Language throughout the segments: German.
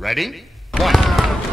Ready? One.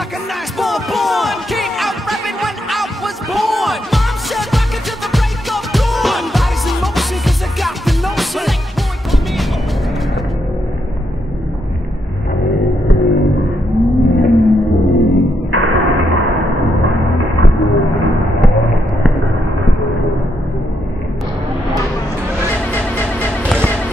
like a nice boy. born.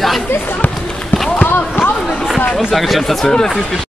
Ja. Oh, oh, würde ich. Dankeschön, dass wir